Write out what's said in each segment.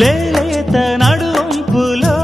లేలేత నడుంపులో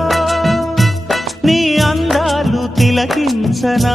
నీ అందాలు తిలకించనా?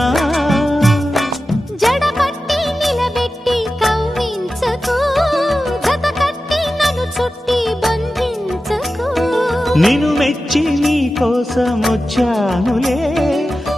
నిను మెచ్చి నీ కోసం వచ్చానులే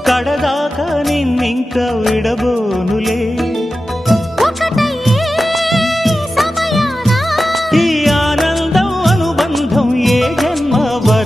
కడదాకా నిన్నింక విడబోనులే.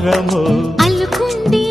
వరమో అల్లుకుంది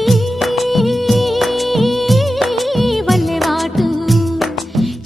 వల్లెవాటు.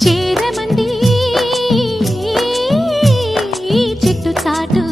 చేరమంది చెట్టు చాటు.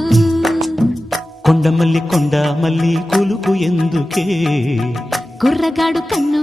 కొండ మల్లి కొండ మల్లి కులుకు ఎందుకే? కుర్రగాడు కన్ను